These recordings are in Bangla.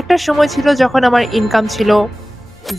একটা সময় ছিল যখন আমার ইনকাম ছিল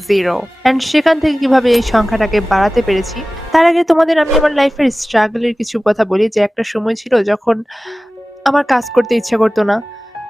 জিরো অ্যান্ড সেখান থেকে কীভাবে এই সংখ্যাটাকে বাড়াতে পেরেছি? তার আগে তোমাদের আমি আমার লাইফের স্ট্রাগলের কিছু কথা বলি, যে একটা সময় ছিল যখন আমার কাজ করতে ইচ্ছা করতো না।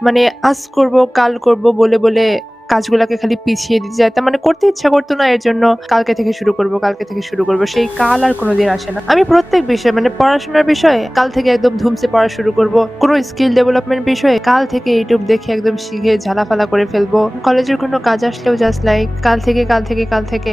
মানে আজ করব, কাল করব বলে বলে কাজগুলোকে খালি পিছিয়ে দিতে চাইতাম মানে করতে ইচ্ছা করতো না, এর জন্য কালকে থেকে শুরু করব, কালকে থেকে শুরু করব। সেই কাল আর কোনোদিন আসে না। আমি প্রত্যেক বিষয়ে মানে পড়াশোনার বিষয়ে কাল থেকে একদম ধুমসে পড়া শুরু করব। কোনো স্কিল ডেভেলপমেন্ট বিষয়ে কাল থেকে ইউটিউব দেখে একদম শিখে ঝালাফালা করে ফেলব। কলেজের কোনো কাজ আসলেও জাস্ট লাইক কাল থেকে কাল থেকে কাল থেকে।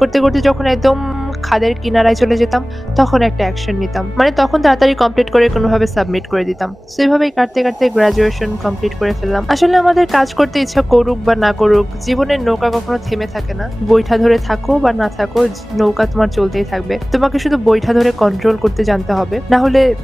করতে করতে যখন একদম খাদের কিনারায় চলে যেতাম, তখন একটা অ্যাকশন নিতাম। মানে তখন তাড়াতাড়ি কমপ্লিট করে কোনোভাবে সাবমিট করে দিতাম। সেভাবেই কাটতে কাটতে গ্রাজুয়েশন কমপ্লিট করে ফেললাম। আসলে আমাদের কাজ করতে ইচ্ছা করুক বা না করুক, জীবনের নৌকা কখনো থেমে থাকে না। বৈঠা ধরে থাকো বা না থাকো, নৌকা তোমার চলতেই থাকবে। তোমাকে শুধু বৈঠা ধরে কন্ট্রোল করতে জানতে হবে। না হলে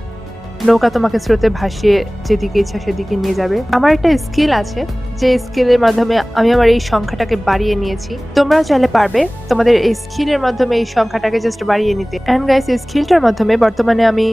নৌকা তোমাকে স্রোতে ভাসিয়ে যেদিকে ইচ্ছা সেদিকে নিয়ে যাবে। আমার একটা স্কিল আছে, যে স্কিলের মাধ্যমে আমি আমার এই সংখ্যাটাকে বাড়িয়ে নিয়েছি। তোমরা চাইলে পারবে তোমাদের এই স্কিলের মাধ্যমে এই সংখ্যাটাকে জাস্ট বাড়িয়ে নিতে। অ্যান্ড গাইস এই স্কিলটার মাধ্যমে বর্তমানে আমি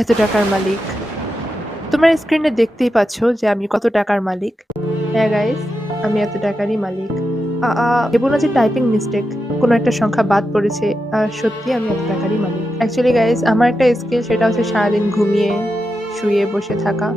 এত টাকার মালিক। তোমার স্ক্রিনে দেখতেই পাচ্ছ যে আমি কত টাকার মালিক। হ্যাঁ গাইস আমি এত টাকারই মালিক। ভেবো না যে টাইপিং মিস্টেক কোনো একটা সংখ্যা বাদ পড়েছে আর সত্যি আমি এত টাকারই মালিক। অ্যাকচুয়ালি গাইস আমার একটা স্কিল সেটা হচ্ছে সারাদিন ঘুমিয়ে, শুয়ে বসে থাকা।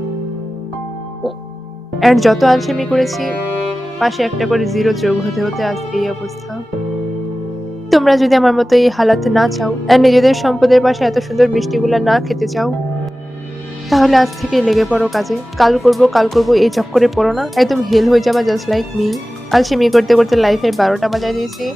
অ্যান্ড যত আলসেমি করেছি, পাশে একটা করে জিরো যোগ হতে হতে আজ এই অবস্থা। তোমরা যদি আমার মতো এই হালাতে না চাও আর নিজেদের সম্পদের পাশে এত সুন্দর মিষ্টিগুলা না খেতে চাও, তাহলে আজ থেকে লেগে পড়ো কাজে। কাল করব কাল করব, এই চক্করে পড়ো না। একদম হেল হয়ে যাবা জাস্ট লাইক মি আলসেমি করতে করতে লাইফের বারোটা বাজায় দিয়েছি।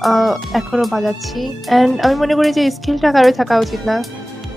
আহ, এখনও বাজাচ্ছি। অ্যান্ড আমি মনে করি যে স্কিলটা কারোই থাকা উচিত না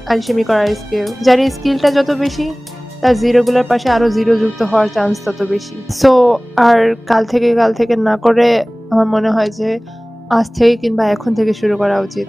আলসেমি করার স্কিল যার স্কিলটা যত বেশি তার জিরোগুলোর পাশে আরও জিরো যুক্ত হওয়ার চান্স তত বেশি। সো আর কাল থেকে কাল থেকে না করে আমার মনে হয় যে আজ থেকে কিংবা এখন থেকে শুরু করা উচিত।